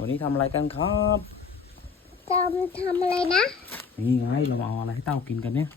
วันนี้ทำอะไรกันครับทำทำอะไรนะ นี่ไงเรามาเอาอะไรให้เต่ากินกันเนี่ย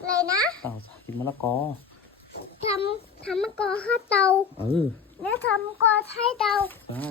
อะไรนะ เต่ากินมะละกอทำทำมะกอให้เตาเออแล้วทำมะกอให้เตาได้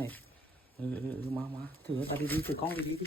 เออเออเออมามาถือตาดีๆถือกล้องดีๆดิ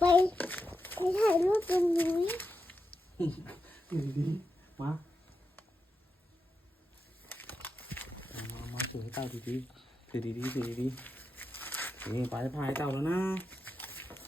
ไปไปถ่ายรูปตรงนี้ถือดีๆมามามามาถือให้เต่าดีๆ ถือดีๆถือดีๆนี่ไปพายเต่าแล้วนะ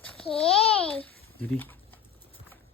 โอเคดูดิ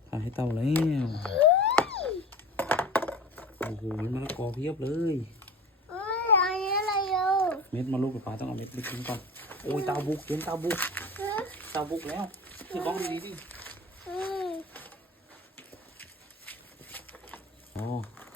พายให้เต่าแล้วโอ้โหมะละกอเพียบเลยเอ้ยอันนี้อะไรอยู่เม็ดมาลูกกับปลาต้องเอาเม็ดไปกินก่อนโอ้ยเต่าบุกเห็นเต่าบุกฮะเต่าบุกแล้วถือกล้องดีๆดิอืมอ๋อ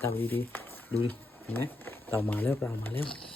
จับดีๆดูดิเห็นไหมเต่ามาแล้วเต่ามาแล้วแต่มันมา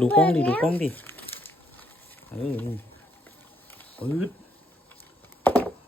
ดูกล้องดิเปิดูแล้วกล้องดิ เออนี่ปื๊ด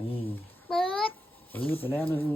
นี่เปิดปื๊ดไปแล้วหนึ่ง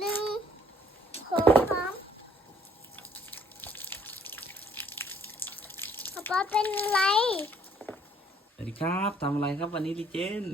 หนึ่งสองสามป๊าป๊าเป็นไร สวัสดีครับทำอะไรครับวันนี้ดิเจน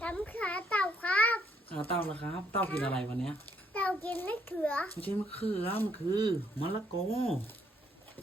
ทำขาเต่าครับอ้าวเต่าละครับ เต่ากินอะไรวันเนี้ย เต่ากินมะเขือ ไม่ใช่มะเขือ มันคือมะละกอ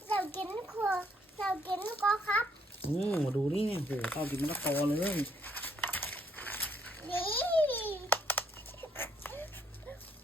เต่ากินมะเขือเต่ากินมะกอครับโอ้มาดูนี่เนี่ยโหเต่ากินมะละกอเลยนี่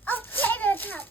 โอเคเลยครับ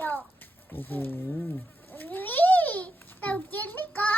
ดอกโอ้โหนี่เต่ากินนี่ก็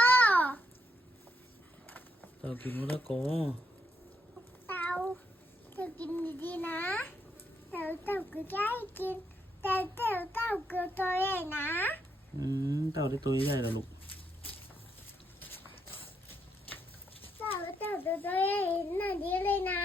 เต่ากินมะละกอเต่าเต่ากินดีๆนะเต่าเต่าก็ได้กินแต่เต่าเต่าก็ตัวใหญ่นะ อืม เต่าได้ตัวใหญ่แล้วลูกเต่าเต่าตัวใหญ่น่าดีเลยนะ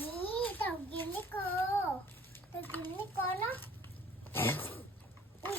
นี่เต่ากินนี่ก็เต่ากินนี่ก็เนาะอุ้ย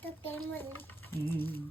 เต่ากินหมดเลย อืม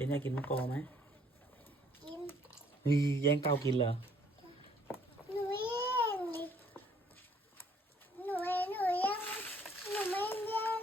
เจนอยากกินมะกอไหมกินเฮ้ยแย่งเต่ากินเหรอ หนูเองหนูเองหนูยังหนูไม่เลี้ยง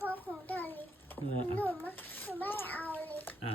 ของของเธอเลยเออหนูไม่หนูไม่เอาเลยอะ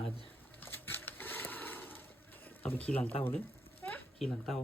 เอาไปขี้หลังเต่าเลยฮะขี้หลังเต่า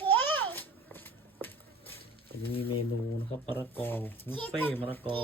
เฮ้ยอันนี้มีเมนูนะครับมะละกอบุฟเฟ่ต์มะละกอ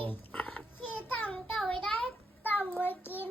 ที่ตั้งเต่าไว้ได้เต่าไว้กิน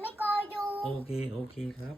ไม่กออยู่ โอเค โอเคครับ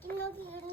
กินหนูกิน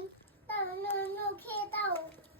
แต่าหนูหนูเคเต่า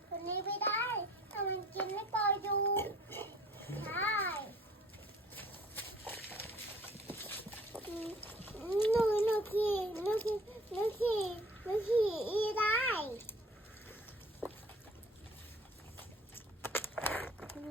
คนนี้ไม่ได้แต่มันกินไม่กออยู่ใช่อืมหนูหนูขี่หนูขี่หนูขี่หนูขี่อีได้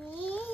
นี่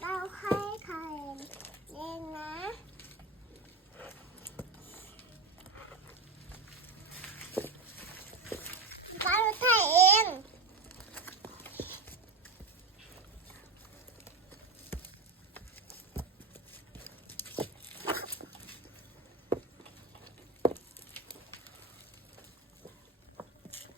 เราให้ใครเล่นนะเราถ่ายเอง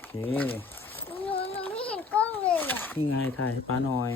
โอ เคหนูหนูไม่เห็นกล้องเลยอะนี่ไงถ่ายให้ป้าหน่อย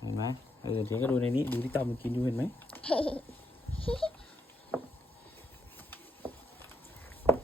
เห็นไหมเออเจ๊ก็ดูในนี้ ดูที่เต่ามันกินอยู่เห็นไหม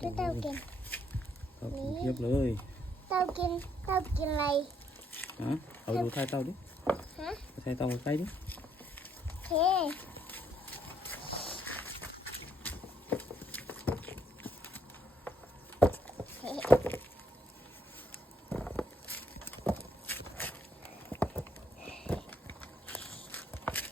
ดูเต่ากินเต่ากินเพียบเลยเต่ากินเต่ากินอะไรฮะเอาไปดูถ่ายเต่าดิฮะถ่ายเต่าใกล้ดิโอเค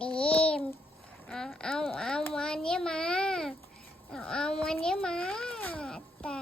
ดีมเอาเอาเอาวันนี้มา เอาเอาวันนี้มา แต่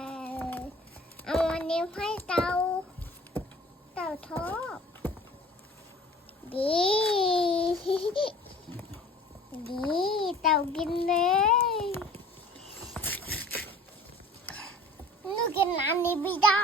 เอาวันนี้ให้ เต่า เต่าทอบดีดีเต่ากินเลยหนูกินอันนี้ไม่ได้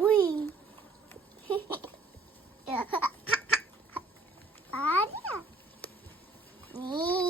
อุ้ยอันนี้นี่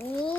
นี่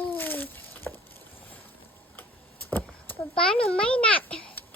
ป๊าป๊าหนูไม่หนัก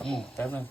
อืมแป๊บนึง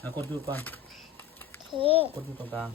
แล้วกดหยุดก่อนโอเคกดหยุดตรงกลาง